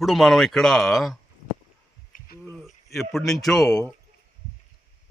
ఇప్పుడు మనం ఇక్కడ ఎప్పటి నుంచో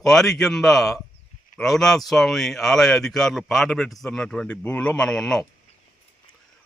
క్వారీ కింద రఘునాథ స్వామి ఆలయ అధికారులు పాట పెట్టుతున్నటువంటి భూమిలో మనం ఉన్నాం.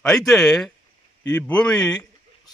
అయితే ఈ భూమి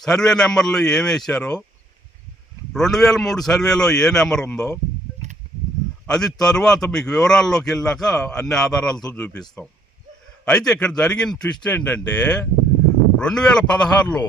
సర్వే నెంబర్లు ఏమేశారో రెండు వేల మూడు సర్వేలో ఏ నెంబర్ ఉందో అది తరువాత మీకు వివరాల్లోకి వెళ్ళాక అన్ని ఆధారాలతో చూపిస్తాం. అయితే ఇక్కడ జరిగిన ట్విస్ట్ ఏంటంటే రెండు వేల పదహారులో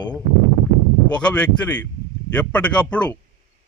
ఒక వ్యక్తిని ఎప్పటికప్పుడు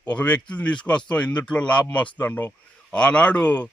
ఒక వ్యక్తిని తీసుకొస్తాం ఇందుట్లో లాభం వస్తుండడం ఆనాడు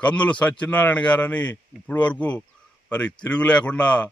కందుల సత్యనారాయణ గారని ఇప్పటి వరకు మరి తిరుగు లేకుండా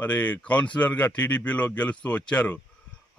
మరి కౌన్సిలర్గా టీడీపీలో గెలుస్తూ వచ్చారు.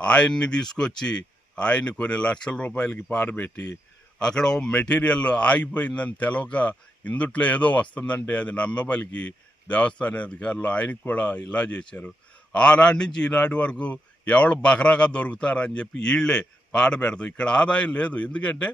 ఆయన్ని తీసుకొచ్చి ఆయన్ని కొన్ని లక్షల రూపాయలకి పాడబెట్టి అక్కడ మెటీరియల్ ఆగిపోయిందని తెలవక ఇందుట్లో ఏదో వస్తుందంటే అది నమ్మబలికి దేవస్థాన అధికారులు ఆయనకి కూడా ఇలా చేశారు. ఆనాటి నుంచి ఈనాటి వరకు ఎవరు బహ్రాగా దొరుకుతారని చెప్పి వీళ్ళే పాడ పెడతాం ఇక్కడ ఆదాయం లేదు. ఎందుకంటే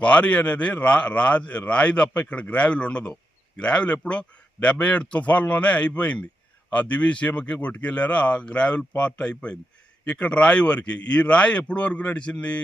క్వారీ అనేది రా రా రాయి తప్ప ఇక్కడ గ్రావిల్ ఉండదు. గ్రావిల్ ఎప్పుడో డెబ్బై ఏడు తుఫాన్లోనే అయిపోయింది. ఆ దివీసీమకి కొట్టుకెళ్ళారు ఆ గ్రావిల్ పార్ట్ అయిపోయింది. ఇక్కడ రాయి వరకు. ఈ రాయి ఎప్పటి వరకు నడిచింది?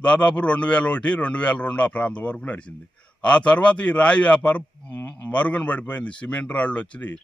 దాదాపు రెండు వేల ఒకటి రెండు వేల రెండు ఆ ప్రాంతం వరకు నడిచింది. ఆ తర్వాత ఈ రాయి వ్యాపారం మరుగున పడిపోయింది. సిమెంట్ రాళ్ళు వచ్చి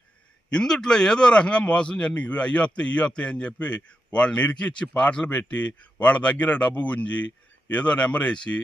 ఇందుట్లో ఏదో రకంగా మోసం జరిగి అయ్యొత్తాయి ఇయ్యొత్తాయి అని చెప్పి వాళ్ళని నిరికిచ్చి పాటలు పెట్టి వాళ్ళ దగ్గర డబ్బు గుంజి ఏదో నెమరేసి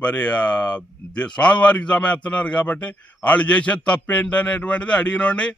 మరి స్వామివారికి జమ ఎత్తున్నారు కాబట్టి వాళ్ళు చేసేది తప్పేంటి అనేటువంటిది అడిగినోడిని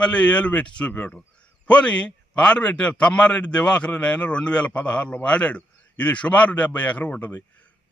మళ్ళీ ఏలు పెట్టి చూపించడం పోనీ పాట పెట్టారు తమ్మారెడ్డి దివాకరని ఆయన రెండు వేల పదహారులో వాడాడు ఇది సుమారు డెబ్బై ఎకరం ఉంటుంది.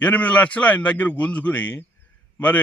ఎనిమిది లక్షలు ఆయన దగ్గర గుంజుకుని మరి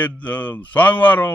స్వామివారం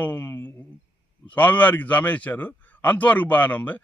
స్వామివారికి జమేశారు అంతవరకు బాగానే ఉంది.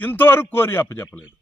ఇంతవరకు కోరి అప్పచెప్పలేదు.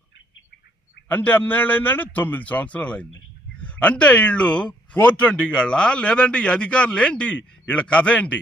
అంటే అన్నేళ్ళు అయిందంటే తొమ్మిది సంవత్సరాలు అయింది అంటే వీళ్ళు ఫోర్ ట్వంటీ వాళ్ళ లేదంటే ఈ అధికారులు ఏంటి? వీళ్ళ కథ ఏంటి?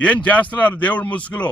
ఏం చేస్తున్నారు దేవుడు ముసుగులో?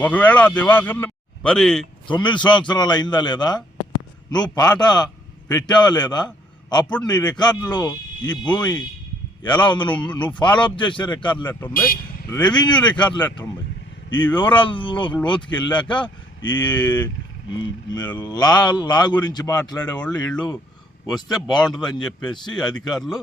ఒకవేళ ఆ దివాకర్ని మరి తొమ్మిది సంవత్సరాలు అయిందా లేదా? నువ్వు పాట పెట్టావా లేదా? అప్పుడు నీ రికార్డులో ఈ భూమి ఎలా ఉంది? నువ్వు నువ్వు ఫాలో అప్ చేసే రికార్డులు ఎట్టున్నాయి రెవెన్యూ రికార్డులు ఎట్టున్నాయి ఈ వివరాల్లో లోతుకి వెళ్ళాక ఈ లా లా గురించి మాట్లాడే వాళ్ళు వీళ్ళు వస్తే బాగుంటుందని చెప్పేసి అధికారులు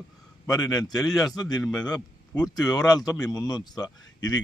మరి నేను తెలియజేస్తా దీని మీద పూర్తి వివరాలతో మీ ముందు ఉంచుతా. ఇది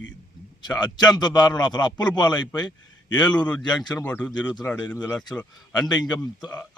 అత్యంత దారుణం. అతను అప్పుల పాలైపోయి ఏలూరు జంక్షన్ పట్టుకు తిరుగుతున్నాడు ఎనిమిది లక్షలు. అంటే ఇంకా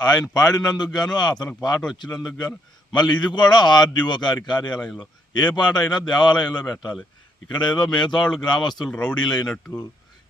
ఆయన పాడినందుకు గాను అతనికి పాట వచ్చినందుకు గాను మళ్ళీ ఇది కూడా ఆర్డీఓ గారి కార్యాలయంలో. ఏ పాట అయినా దేవాలయంలో పెట్టాలి. ఇక్కడ ఏదో మిగతా వాళ్ళు గ్రామస్తులు రౌడీలు అయినట్టు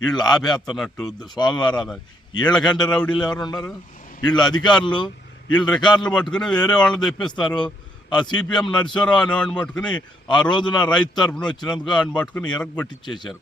వీళ్ళు ఆపేస్తున్నట్టు స్వామివారాధన వీళ్ళకంటే రౌడీలు ఎవరు ఉన్నారు వీళ్ళు అధికారులు. వీళ్ళు రికార్డులు పట్టుకుని వేరే వాళ్ళని తెప్పిస్తారు. ఆ సిపిఎం నరసింహరావు అనేవాడిని పట్టుకుని ఆ రోజున రైతు తరఫున వచ్చినందుకు ఆయన పట్టుకుని ఎరగొట్టించేశారు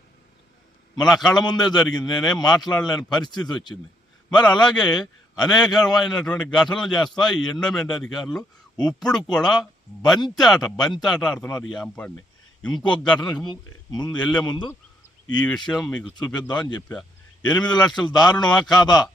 మన కళ్ళ ముందే జరిగింది. నేనేం మాట్లాడలేని పరిస్థితి వచ్చింది. మరి అలాగే అనేకమైనటువంటి ఘటనలు చేస్తా ఈ ఎండోమెంట్ అధికారులు. ఇప్పుడు కూడా బంతి ఆట బంతి ఆట ఆడుతున్నారు ఈ యాంపాడిని. ఇంకొక ఘటనకు ముందు వెళ్ళే ముందు ఈ విషయం మీకు చూపిద్దామని చెప్పా. ఎనిమిది లక్షలు దారుణమా కాదా?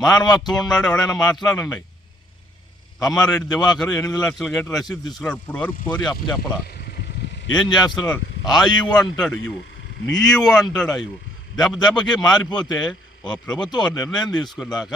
మానవత్వం ఉన్నాడు ఎవడైనా మాట్లాడండి. కమ్మారెడ్డి దివాకర్ ఎనిమిది లక్షలు కట్టి రసీదు తీసుకున్నాడు. ఇప్పుడు వరకు కోరి అప్పచెప్పలా. ఏం చేస్తున్నారు? ఆ ఇవో అంటాడు ఇవు నీ అంటాడు ఆ ఇవు దెబ్బ దెబ్బకి మారిపోతే ఒక ప్రభుత్వం ఒక నిర్ణయం తీసుకున్నాక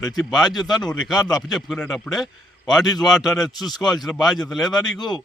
ప్రతి బాధ్యత నువ్వు రికార్డు అప్పచెప్పుకునేటప్పుడే వాట్ ఈజ్ వాట్ అనేది చూసుకోవాల్సిన బాధ్యత లేదా నీకు?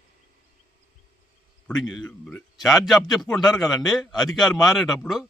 ఇప్పుడు ఛార్జ్ అప్పచెప్పుకుంటారు కదండి. అధికారి మారేటప్పుడు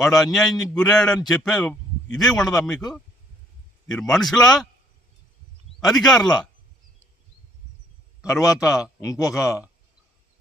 వాడు అన్యాయానికి గురయ్యాడని చెప్పే ఇదే ఉండదా మీకు? మీరు మనుషులా? అధికారులా? తర్వాత ఇంకొక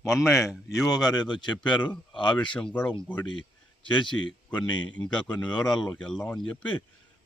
మొన్నే ఈవో గారు ఏదో చెప్పారు. ఆ విషయం కూడా ఇంకోటి చేసి కొన్ని ఇంకా కొన్ని వివరాల్లోకి వెళ్దామని చెప్పి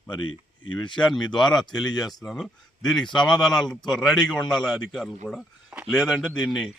మరి ఈ విషయాన్ని మీ ద్వారా తెలియజేస్తున్నాను. దీనికి సమాధానాలతో రెడీగా ఉండాలి అధికారులు కూడా. లేదంటే దీన్ని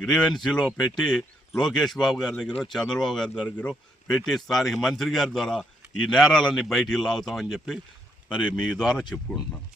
గ్రీవెన్సీలో పెట్టి లోకేష్ బాబు గారి దగ్గర చంద్రబాబు గారి దగ్గర పెట్టి స్థానిక మంత్రి గారి ద్వారా ఈ నేరాలన్నీ బయటికి లాగుతామని చెప్పి మరి మీ ద్వారా చెప్పుకుంటున్నాను